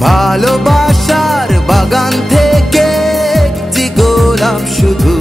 ভালোবাসার বাগান থেকে একটি গোলাপ শুধু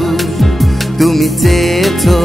তুমি চেয়েছো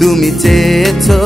তুমি চেয়েছো।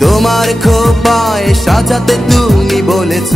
তোমার খোপায় সাজাতে তুমি বলেছ,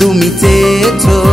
তুমি চেয়েছো।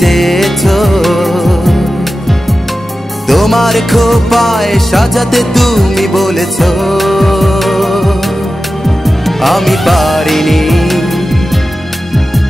চেয়েছো। তোমার খোপায় সাজাতে তুমি বলেছ, আমি পারিনি।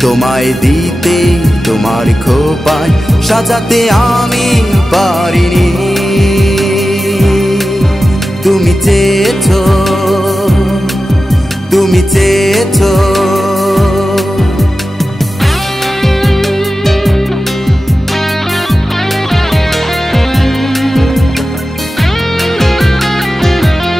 তোমায় দিতে, তোমার খোপায় সাজাতে আমি পারিনি। তুমি চেয়েছো তুমি চেয়েছো।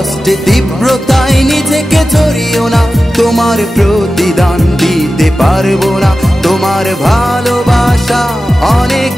কষ্টে তীব্রতায় নিজেকে ধরিও না। তোমার প্রতিদান দিতে পারব না। তোমার ভালোবাসা অনেক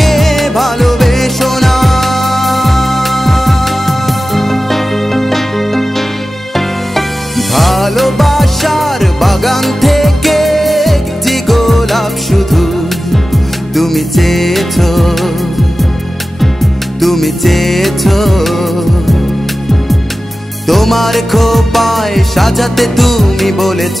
তোমার খোপায় সাজাতে তুমি বলেছ।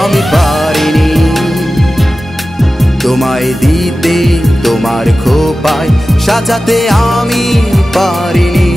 আমি পারিনি তোমায় দিতে, তোমার খোপায় সাজাতে আমি পারিনি।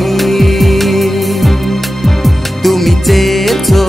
তুমি চেয়েছো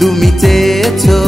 তুমি চেয়েছো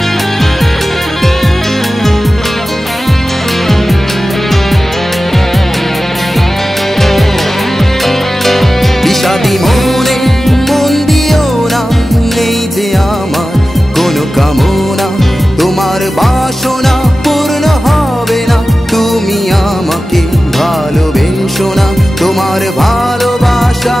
ভালোবাসা,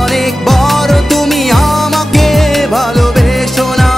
অনেক বড় তুমি আমাকে ভালোবেসো না।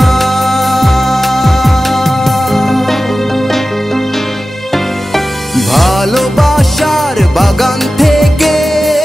ভালোবাসার বাগান থেকে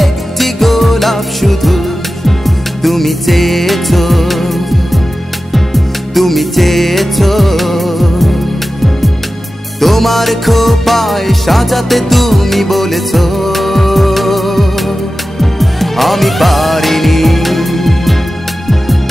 একটি গোলাপ শুধু তুমি চেয়েছো তুমি চেয়েছো। তোমার খোপায় সাজাতে তুমি বলেছ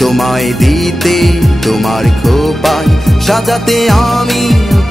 তোমায় দিতে, তোমার খোপায় সাজাতে আমি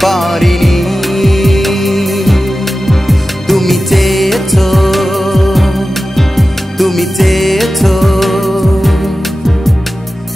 পারিনি। তুমি চেয়েছো তুমি চেয়েছো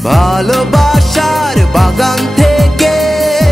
ভালোবাসার বাগান থেকে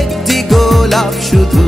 একটি গোলাপ শুধু।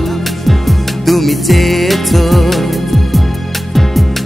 তুমি চেয়েছো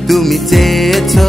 তুমি চেয়েছো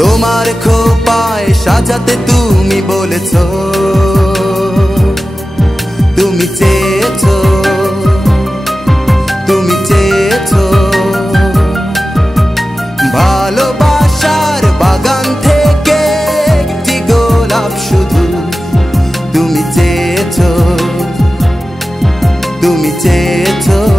তোমার খোপায় সাজাতে তুমি বলেছ।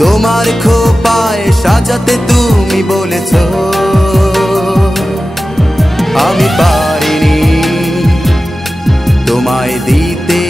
তোমার খোপায় সাজাতে তুমি বলেছ। আমি পারিনি তোমায় দিতে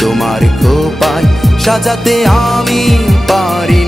তোমার খোপায় সাজাতে আমি পারি